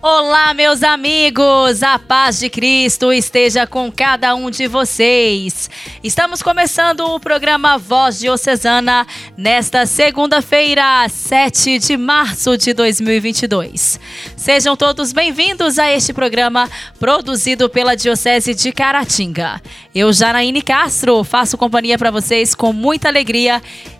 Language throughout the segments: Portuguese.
Olá, meus amigos! A paz de Cristo esteja com cada um de vocês. Estamos começando o programa Voz Diocesana nesta segunda-feira, 7 de março de 2022. Sejam todos bem-vindos a este programa produzido pela Diocese de Caratinga. Eu, Janaíne Castro, faço companhia para vocês com muita alegria,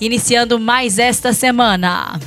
iniciando mais esta semana.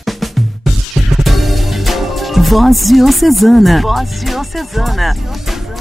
Voz Diocesana. Voz Diocesana.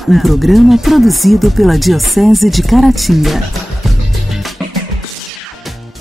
Um programa produzido pela Diocese de Caratinga.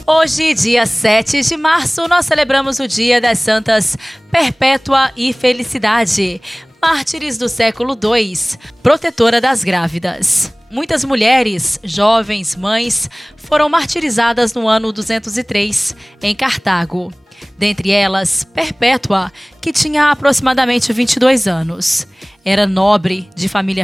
Hoje, dia 7 de março, nós celebramos o Dia das Santas Perpétua e Felicidade, mártires do século II, protetora das grávidas. Muitas mulheres, jovens, mães, foram martirizadas no ano 203, em Cartago dentre elas Perpétua, que tinha aproximadamente 22 anos. Era nobre, de família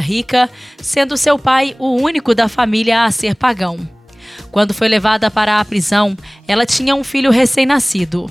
rica, sendo seu pai o único da família a ser pagão. Quando foi levada para a prisão, ela tinha um filho recém-nascido.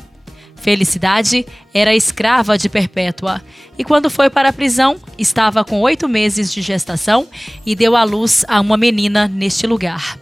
Felicidade era escrava de Perpétua e, quando foi para a prisão, estava com oito meses de gestação e deu à luz a uma menina neste lugar.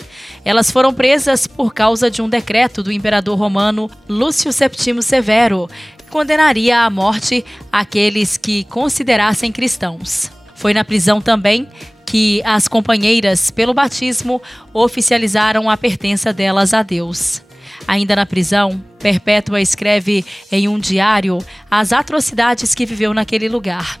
Elas foram presas por causa de um decreto do imperador romano Lúcio Septimo Severo, que condenaria à morte aqueles que considerassem cristãos. Foi na prisão também que as companheiras, pelo batismo, oficializaram a pertença delas a Deus. Ainda na prisão, Perpétua escreve em um diário as atrocidades que viveu naquele lugar,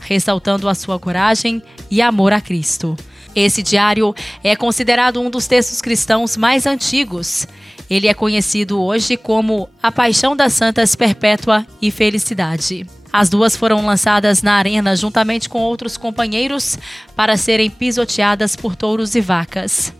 ressaltando a sua coragem e amor a Cristo. Esse diário é considerado um dos textos cristãos mais antigos. Ele é conhecido hoje como A Paixão das Santas Perpétua e Felicidade. As duas foram lançadas na arena juntamente com outros companheiros para serem pisoteadas por touros e vacas.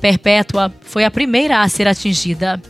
Perpétua foi a primeira a ser atingida.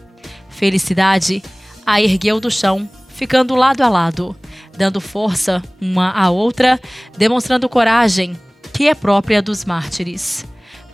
Felicidade a ergueu do chão, ficando lado a lado, dando força uma à outra, demonstrando coragem, que é própria dos mártires.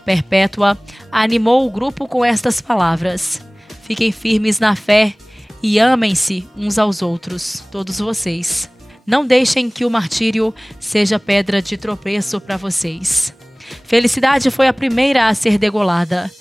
Perpétua animou o grupo com estas palavras: Fiquem firmes na fé e amem-se uns aos outros, todos vocês. Não deixem que o martírio seja pedra de tropeço para vocês. Felicidade foi a primeira a ser degolada.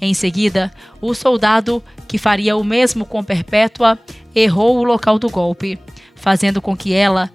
Em seguida, o soldado, que faria o mesmo com Perpétua, errou o local do golpe, fazendo com que ela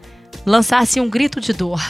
lançasse um grito de dor.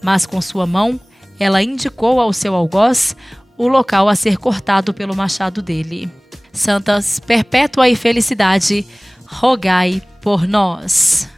Mas com sua mão, ela indicou ao seu algoz o local a ser cortado pelo machado dele. Santas Perpétua e Felicidade, rogai por nós.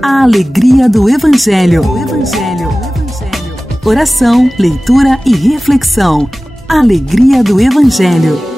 A alegria do Evangelho. Evangelho. O Evangelho. Oração, leitura e reflexão. Alegria do Evangelho.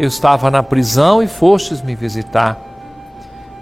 eu estava na prisão e fostes me visitar.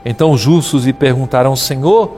Então os justos lhe perguntarão: Senhor,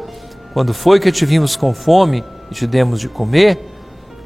quando foi que te vimos com fome e te demos de comer?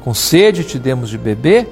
Com sede te demos de beber?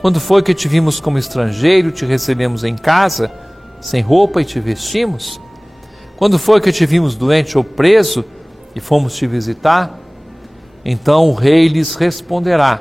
Quando foi que te vimos como estrangeiro, te recebemos em casa, sem roupa e te vestimos? Quando foi que te vimos doente ou preso e fomos te visitar? Então o rei lhes responderá: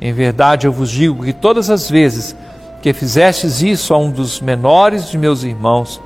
Em verdade eu vos digo que todas as vezes que fizestes isso a um dos menores de meus irmãos,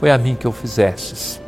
foi a mim que o fizestes.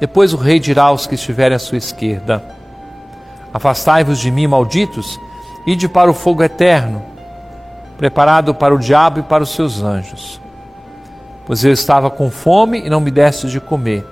Depois o rei dirá aos que estiverem à sua esquerda: Afastai-vos de mim, malditos, Ide para o fogo eterno, preparado para o diabo e para os seus anjos. Pois eu estava com fome e não me deste de comer.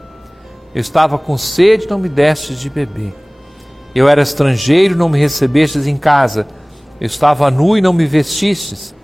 Eu estava com sede e não me deste de beber. Eu era estrangeiro e não me recebestes em casa. Eu estava nu e não me vestistes.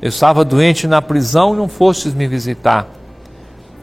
Eu estava doente na prisão e não fostes me visitar.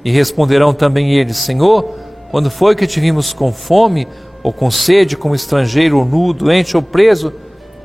E responderão também eles: Senhor, quando foi que te vimos com fome, ou com sede, como estrangeiro, ou nu, doente ou preso?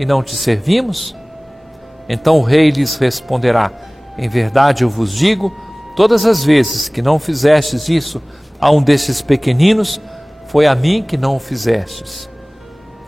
e não te servimos? Então o rei lhes responderá: Em verdade eu vos digo, todas as vezes que não fizestes isso a um desses pequeninos, foi a mim que não o fizestes.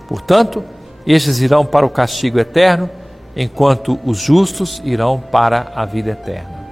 Portanto, estes irão para o castigo eterno, enquanto os justos irão para a vida eterna.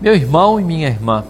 Meu irmão e minha irmã,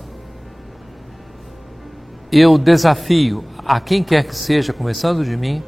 eu desafio a quem quer que seja, começando de mim,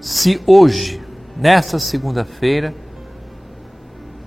se hoje, nesta segunda-feira,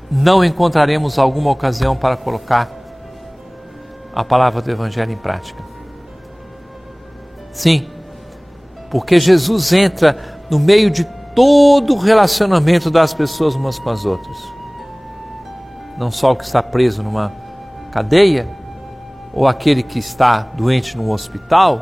não encontraremos alguma ocasião para colocar a palavra do Evangelho em prática. Sim, porque Jesus entra no meio de todo o relacionamento das pessoas umas com as outras. Não só o que está preso numa cadeia, ou aquele que está doente num hospital,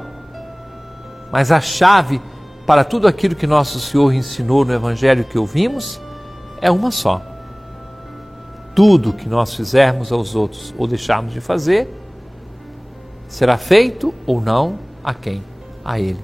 mas a chave para tudo aquilo que nosso Senhor ensinou no Evangelho que ouvimos é uma só. Tudo que nós fizermos aos outros ou deixarmos de fazer, será feito ou não a quem? A Ele.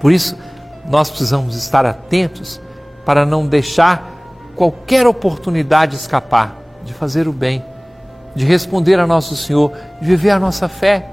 Por isso, nós precisamos estar atentos para não deixar qualquer oportunidade escapar de fazer o bem de responder a nosso Senhor, de viver a nossa fé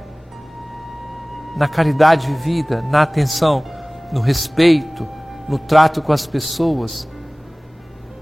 na caridade vivida, na atenção, no respeito, no trato com as pessoas,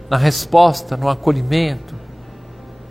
na resposta, no acolhimento,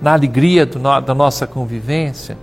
na alegria do, da nossa convivência.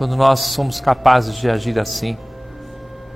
Quando nós somos capazes de agir assim,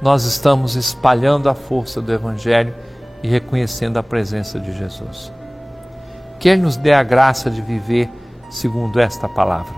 nós estamos espalhando a força do Evangelho e reconhecendo a presença de Jesus. Que Ele nos dê a graça de viver segundo esta palavra.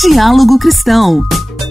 Diálogo Cristão.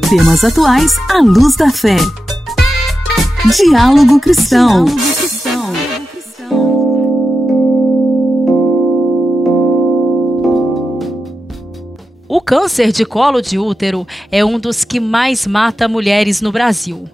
Temas atuais à luz da fé. Diálogo Cristão. Diálogo Cristão. O câncer de colo de útero é um dos que mais mata mulheres no Brasil.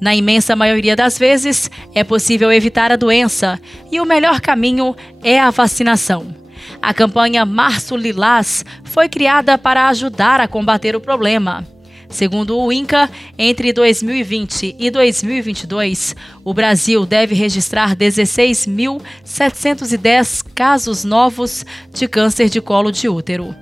Na imensa maioria das vezes, é possível evitar a doença e o melhor caminho é a vacinação. A campanha Março Lilás foi criada para ajudar a combater o problema. Segundo o INCA, entre 2020 e 2022, o Brasil deve registrar 16.710 casos novos de câncer de colo de útero.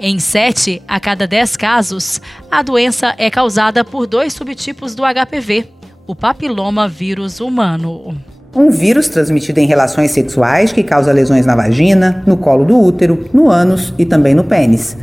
Em 7 a cada 10 casos, a doença é causada por dois subtipos do HPV, o papiloma vírus humano. Um vírus transmitido em relações sexuais que causa lesões na vagina, no colo do útero, no ânus e também no pênis.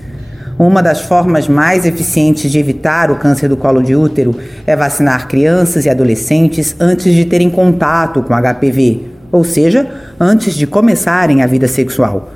Uma das formas mais eficientes de evitar o câncer do colo de útero é vacinar crianças e adolescentes antes de terem contato com HPV, ou seja, antes de começarem a vida sexual.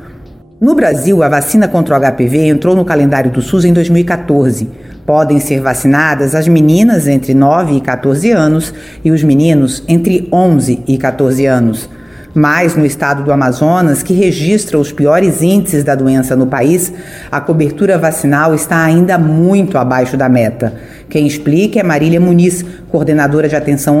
No Brasil, a vacina contra o HPV entrou no calendário do SUS em 2014. Podem ser vacinadas as meninas entre 9 e 14 anos e os meninos entre 11 e 14 anos. Mas no estado do Amazonas, que registra os piores índices da doença no país, a cobertura vacinal está ainda muito abaixo da meta. Quem explica é Marília Muniz, coordenadora de atenção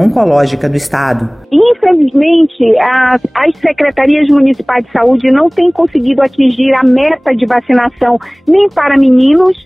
oncológica do estado. Infelizmente, as, as secretarias municipais de saúde não têm conseguido atingir a meta de vacinação nem para meninos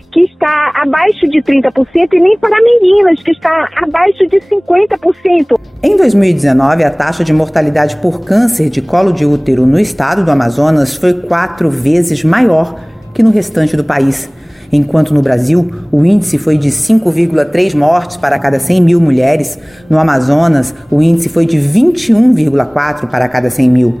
que está abaixo de 30% e nem para meninas, que está abaixo de 50%. Em 2019, a taxa de mortalidade por câncer de colo de útero no estado do Amazonas foi quatro vezes maior que no restante do país. Enquanto no Brasil, o índice foi de 5,3 mortes para cada 100 mil mulheres, no Amazonas, o índice foi de 21,4 para cada 100 mil.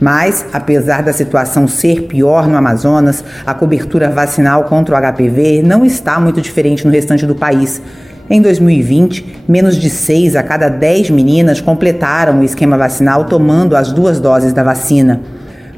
Mas, apesar da situação ser pior no Amazonas, a cobertura vacinal contra o HPV não está muito diferente no restante do país. Em 2020, menos de 6 a cada 10 meninas completaram o esquema vacinal tomando as duas doses da vacina.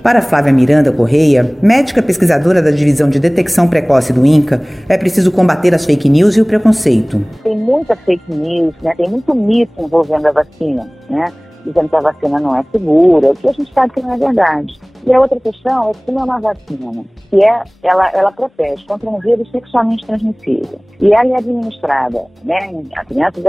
Para Flávia Miranda Correia, médica pesquisadora da Divisão de Detecção Precoce do INCA, é preciso combater as fake news e o preconceito. Tem muita fake news, né? tem muito mito envolvendo a vacina. Né? Dizendo que a vacina não é segura, o que a gente sabe que não é verdade. E a outra questão é que não é uma vacina, que é, ela, ela protege contra um vírus sexualmente transmissível. E ela é administrada né, a crianças e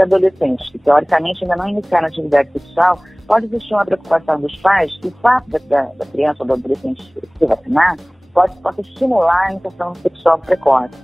adolescentes que teoricamente ainda não iniciaram atividade sexual, pode existir uma preocupação dos pais que o fato da, da criança ou do adolescente se vacinar pode, pode estimular a infecção sexual precoce.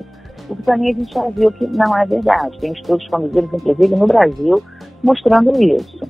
O que também a gente já viu que não é verdade. Tem estudos conduzidos, inclusive, no Brasil, mostrando isso.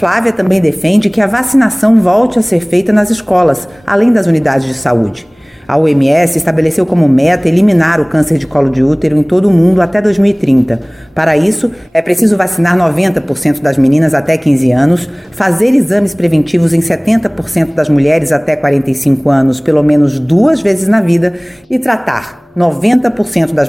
Flávia também defende que a vacinação volte a ser feita nas escolas, além das unidades de saúde. A OMS estabeleceu como meta eliminar o câncer de colo de útero em todo o mundo até 2030. Para isso, é preciso vacinar 90% das meninas até 15 anos, fazer exames preventivos em 70% das mulheres até 45 anos, pelo menos duas vezes na vida, e tratar 90% das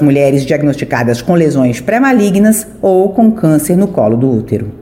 mulheres diagnosticadas com lesões pré-malignas ou com câncer no colo do útero.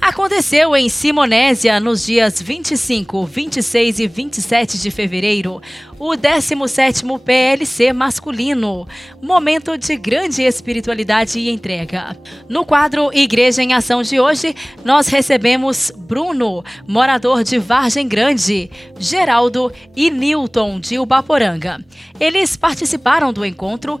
Aconteceu em Simonésia nos dias 25, 26 e 27 de fevereiro o 17º PLC masculino, momento de grande espiritualidade e entrega. No quadro Igreja em Ação de hoje, nós recebemos Bruno, morador de Vargem Grande, Geraldo e Newton de Ubaporanga. Eles participaram do encontro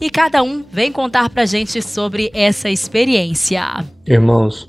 e cada um vem contar pra gente sobre essa experiência. Irmãos,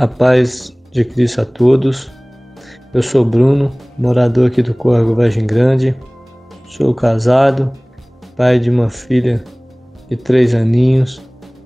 a paz de Cristo a todos. Eu sou Bruno, morador aqui do Corvo Vargem Grande. Sou casado, pai de uma filha de três aninhos,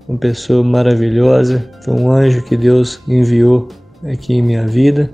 uma pessoa maravilhosa. Foi um anjo que Deus enviou aqui em minha vida.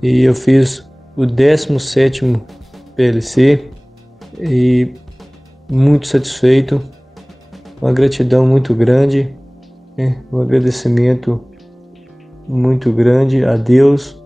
E eu fiz o 17 PLC e muito satisfeito, uma gratidão muito grande, né? um agradecimento muito grande a Deus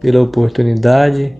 pela oportunidade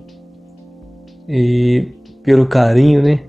e pelo carinho, né?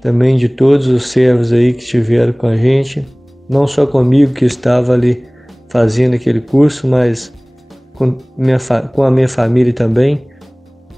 Também de todos os servos aí que estiveram com a gente, não só comigo que estava ali fazendo aquele curso, mas com, minha, com a minha família também,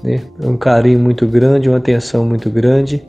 né? Um carinho muito grande, uma atenção muito grande.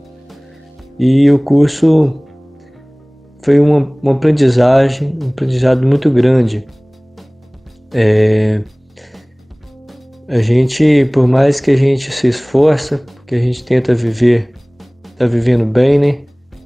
E o curso foi uma, uma aprendizagem, um aprendizado muito grande é, a gente, por mais que a gente se esforça, que a gente tenta viver, tá vivendo bem, né?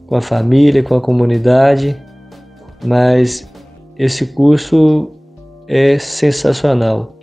Com a família, com a comunidade, mas esse curso é sensacional.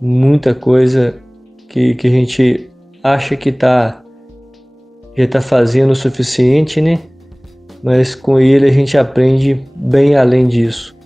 Muita coisa que, que a gente acha que tá, já está fazendo o suficiente, né? Mas com ele a gente aprende bem além disso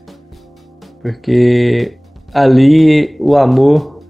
porque ali o amor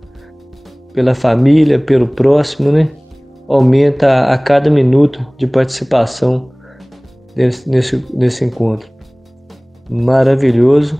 pela família, pelo próximo, né, aumenta a cada minuto de participação nesse, nesse, nesse encontro. Maravilhoso.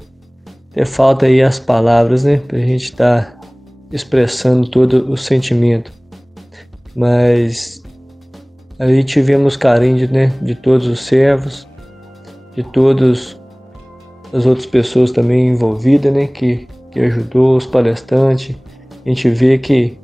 Até falta aí as palavras, né, para a gente estar tá expressando todo o sentimento. Mas ali tivemos carinho né, de todos os servos, de todos as outras pessoas também envolvidas, né, que, que ajudou, os palestrantes. A gente vê que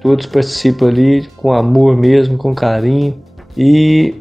todos participam ali com amor mesmo, com carinho. E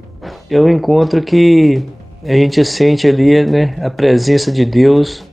eu encontro que a gente sente ali né, a presença de Deus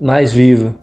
mais viva.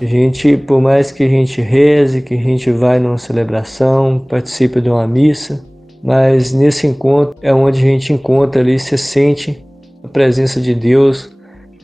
A gente, por mais que a gente reze, que a gente vai numa celebração, participe de uma missa, mas nesse encontro é onde a gente encontra ali, se sente a presença de Deus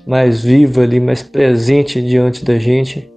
mais vivo ali, mais presente diante da gente,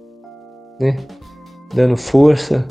né? Dando força,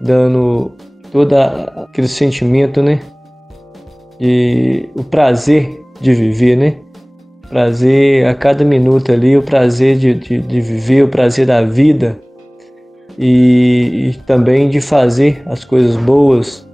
dando todo aquele sentimento, né? E o prazer de viver, né? Prazer a cada minuto ali, o prazer de, de, de viver, o prazer da vida e, e também de fazer as coisas boas,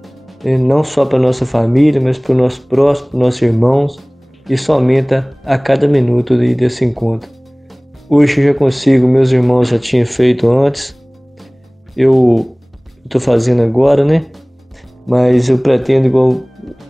né? não só para nossa família, mas para o nosso próximo, para nossos irmãos. Isso aumenta a cada minuto desse encontro. Hoje eu já consigo, meus irmãos já tinham feito antes, eu estou fazendo agora, né? Mas eu pretendo, igual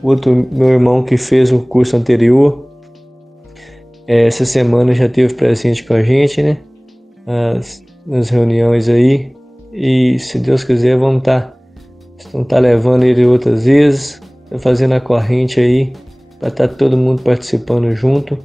outro meu irmão que fez o curso anterior, é, essa semana já teve presente com a gente, né? As, nas reuniões aí. E se Deus quiser, vamos estar tá, tá levando ele outras vezes, tá fazendo a corrente aí, para estar tá todo mundo participando junto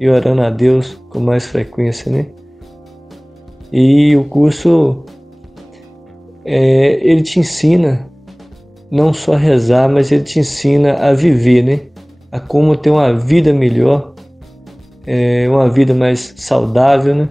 e orando a Deus com mais frequência, né? E o curso é, ele te ensina não só a rezar, mas ele te ensina a viver, né? A como ter uma vida melhor, é, uma vida mais saudável, né?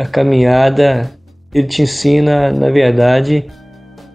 A caminhada, ele te ensina, na verdade,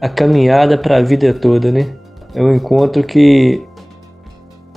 a caminhada para a vida toda, né? É um encontro que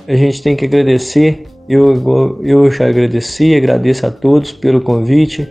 a gente tem que agradecer. Eu, eu já agradeci, agradeço a todos pelo convite.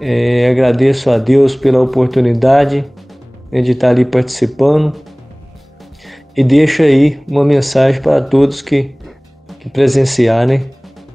É, agradeço a Deus pela oportunidade né, de estar ali participando. E deixo aí uma mensagem para todos que, que presenciarem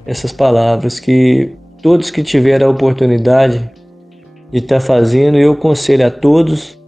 essas palavras, que todos que tiverem a oportunidade de estar fazendo, eu aconselho a todos,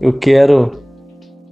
eu quero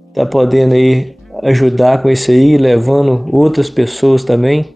estar podendo aí ajudar com isso aí, levando outras pessoas também,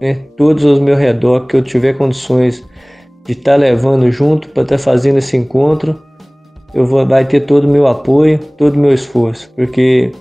né? todos aos meu redor, que eu tiver condições de estar levando junto para estar fazendo esse encontro, eu vou vai ter todo o meu apoio, todo o meu esforço, porque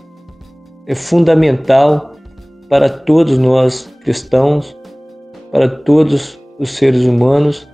é fundamental para todos nós cristãos, para todos os seres humanos,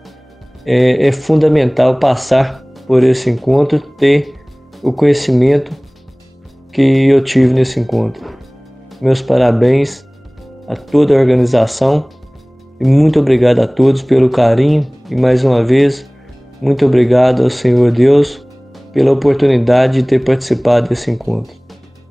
é, é fundamental passar por esse encontro, ter o conhecimento que eu tive nesse encontro. Meus parabéns a toda a organização e muito obrigado a todos pelo carinho e mais uma vez muito obrigado ao Senhor Deus pela oportunidade de ter participado desse encontro.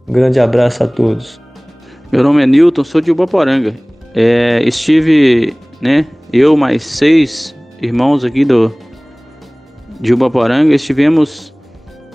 Um grande abraço a todos. Meu nome é Newton, sou de Ubaporanga. É, estive, né, eu mais seis irmãos aqui do de Ubaporanga, estivemos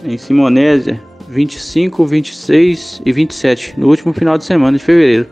em Simonésia 25, 26 e 27, no último final de semana de fevereiro,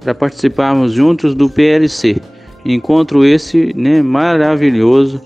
para participarmos juntos do PLC. Encontro esse né, maravilhoso,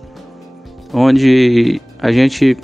onde a gente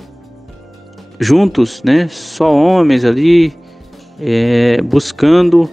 juntos, né, só homens ali, é, buscando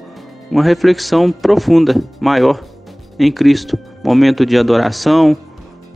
uma reflexão profunda, maior em Cristo. Momento de adoração,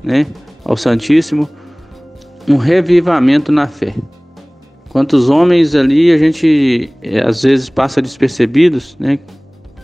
né, ao Santíssimo, um revivamento na fé. Quantos homens ali a gente é, às vezes passa despercebidos, né,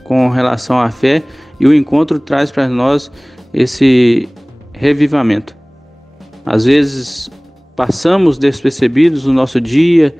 com relação à fé, e o encontro traz para nós esse revivamento. Às vezes passamos despercebidos no nosso dia,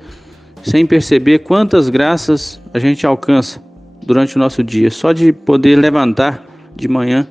sem perceber quantas graças a gente alcança durante o nosso dia, só de poder levantar de manhã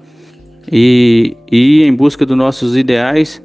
e, e ir em busca dos nossos ideais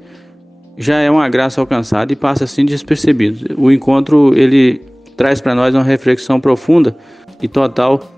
já é uma graça alcançada e passa assim despercebido. O encontro ele traz para nós uma reflexão profunda e total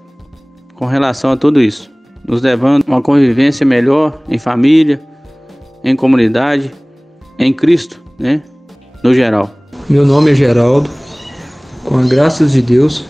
com relação a tudo isso, nos levando a uma convivência melhor em família, em comunidade, em Cristo, né? No geral. Meu nome é Geraldo. Com a graça de Deus,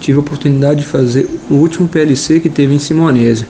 tive a oportunidade de fazer o último PLC que teve em Simonésia.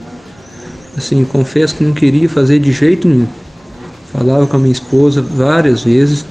Assim, confesso que não queria fazer de jeito nenhum Falava com a minha esposa várias vezes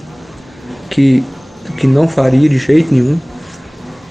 que, que não faria de jeito nenhum,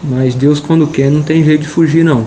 mas Deus, quando quer, não tem jeito de fugir, não.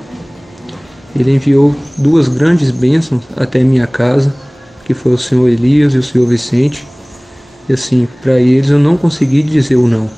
Ele enviou duas grandes bênçãos até minha casa, que foi o senhor Elias e o senhor Vicente. E assim, para eles eu não consegui dizer o não.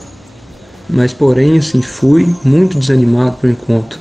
Mas porém, assim, fui muito desanimado para o encontro.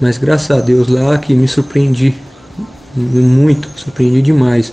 Mas graças a Deus lá que me surpreendi muito, surpreendi demais.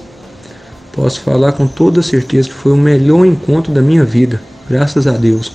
Posso falar com toda certeza que foi o melhor encontro da minha vida, graças a Deus.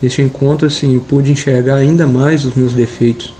Neste encontro, assim, eu pude enxergar ainda mais os meus defeitos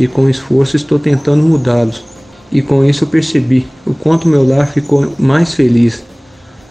e com esforço estou tentando mudá-los. E com isso eu percebi o quanto meu lar ficou mais feliz,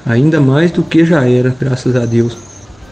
ainda mais do que já era, graças a Deus.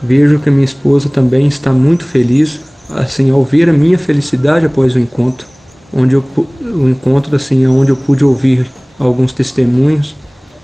Vejo que minha esposa também está muito feliz, assim, ao ver a minha felicidade após o encontro, onde eu, o encontro assim, onde eu pude ouvir alguns testemunhos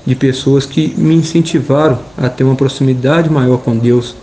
de pessoas que me incentivaram a ter uma proximidade maior com Deus,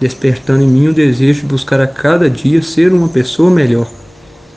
despertando em mim o desejo de buscar a cada dia ser uma pessoa melhor.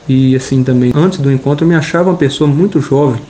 E assim também, antes do encontro, eu me achava uma pessoa muito jovem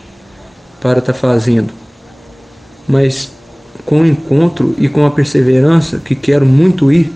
para estar fazendo. Mas com o encontro e com a perseverança que quero muito ir,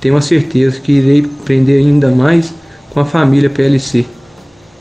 tenho a certeza que irei aprender ainda mais com a família PLC,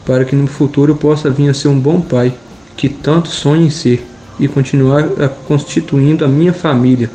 para que no futuro eu possa vir a ser um bom pai, que tanto sonho em ser, e continuar constituindo a minha família,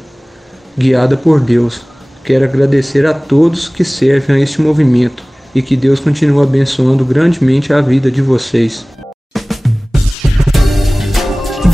guiada por Deus. Quero agradecer a todos que servem a este movimento e que Deus continue abençoando grandemente a vida de vocês.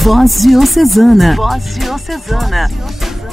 Voz Diocesana. Voz Diocesana.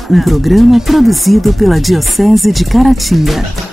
Um programa produzido pela Diocese de Caratinga.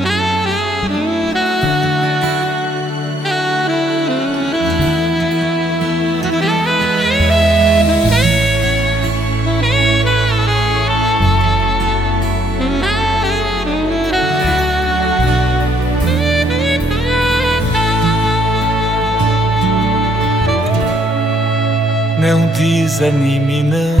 Desanime não,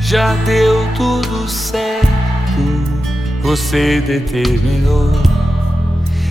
já deu tudo certo. Você determinou,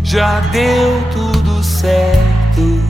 já deu tudo certo.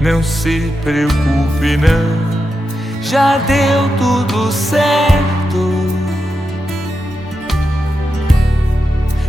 Não se preocupe não, já deu tudo certo.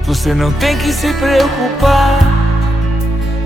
Você não tem que se preocupar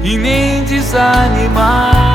e nem desanimar.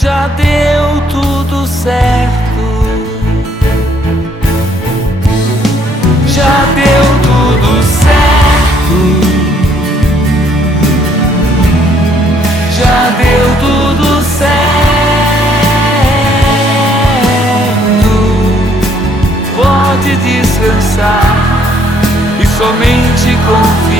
Já deu tudo certo.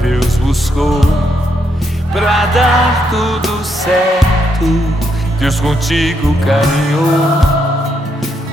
Deus buscou pra dar tudo certo. Deus contigo caminhou,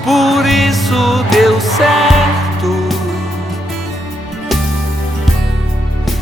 por isso deu certo.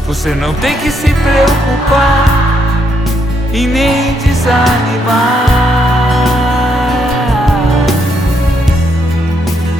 Você não tem que se preocupar e nem desanimar.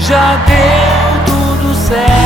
já deu tudo certo.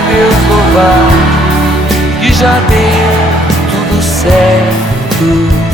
Deus louvar que já deu tudo certo.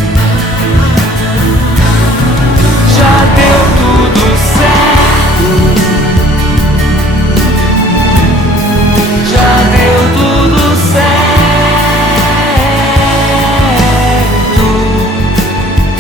deu tudo certo. Já deu tudo certo.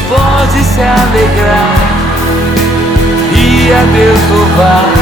Pode se alegrar e a Deus louvar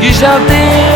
que já deu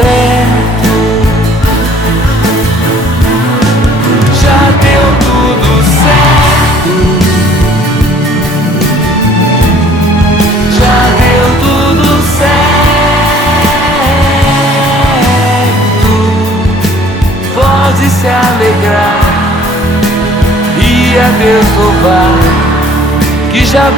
tudo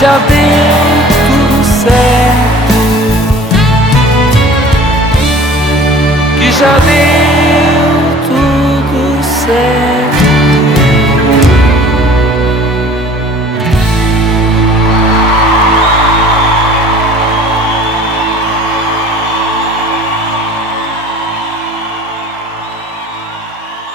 já deu tudo certo, que já deu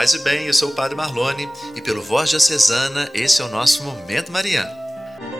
paz e bem, eu sou o Padre Marlone e pelo Voz Diocesana, esse é o nosso Momento Mariano.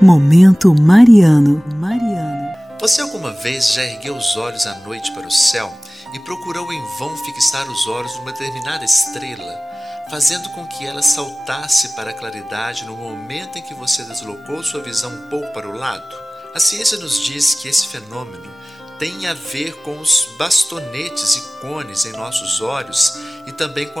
Momento Mariano. Mariano. Você alguma vez já ergueu os olhos à noite para o céu e procurou em vão fixar os olhos numa determinada estrela, fazendo com que ela saltasse para a claridade no momento em que você deslocou sua visão um pouco para o lado? A ciência nos diz que esse fenômeno tem a ver com os bastonetes e cones em nossos olhos e também com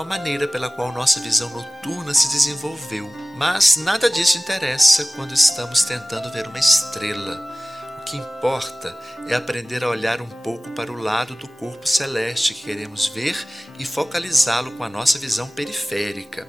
a maneira pela qual nossa visão noturna se desenvolveu. Mas nada disso interessa quando estamos tentando ver uma estrela. O que importa é aprender a olhar um pouco para o lado do corpo celeste que queremos ver e focalizá-lo com a nossa visão periférica.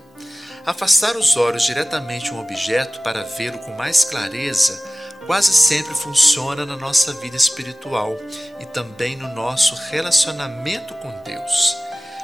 Afastar os olhos diretamente um objeto para vê-lo com mais clareza quase sempre funciona na nossa vida espiritual e também no nosso relacionamento com Deus.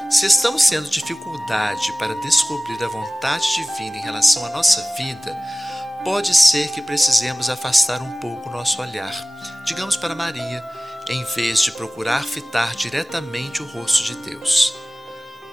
Se estamos tendo dificuldade para descobrir a vontade divina em relação à nossa vida, pode ser que precisemos afastar um pouco o nosso olhar, digamos para Maria, em vez de procurar fitar diretamente o rosto de Deus.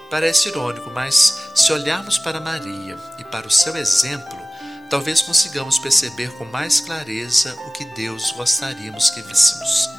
Parece irônico, mas se olharmos para Maria e para o seu exemplo, talvez consigamos perceber com mais clareza o que Deus gostaríamos que víssemos.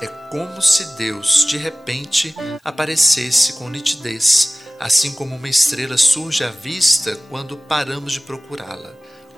É como se Deus, de repente, aparecesse com nitidez, assim como uma estrela surge à vista quando paramos de procurá-la.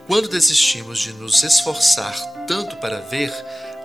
Quando desistimos de nos esforçar tanto para ver,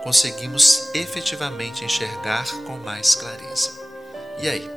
conseguimos efetivamente enxergar com mais clareza. E aí,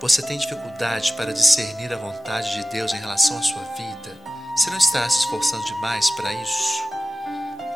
você tem dificuldade para discernir a vontade de Deus em relação à sua vida? Você não está se esforçando demais para isso?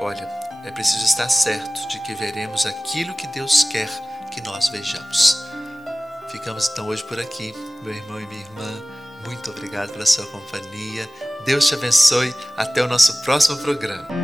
Olha, é preciso estar certo de que veremos aquilo que Deus quer que nós vejamos. Ficamos então hoje por aqui, meu irmão e minha irmã. Muito obrigado pela sua companhia. Deus te abençoe. Até o nosso próximo programa.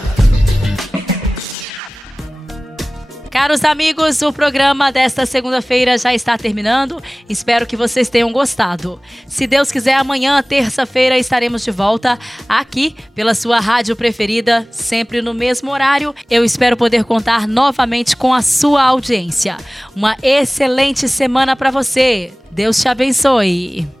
Caros amigos, o programa desta segunda-feira já está terminando. Espero que vocês tenham gostado. Se Deus quiser, amanhã, terça-feira, estaremos de volta aqui pela sua rádio preferida, sempre no mesmo horário. Eu espero poder contar novamente com a sua audiência. Uma excelente semana para você. Deus te abençoe.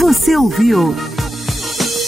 Você ouviu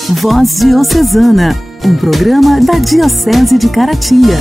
Voz Diocesana, um programa da Diocese de Caratinga.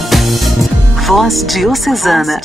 Voz Diocesana.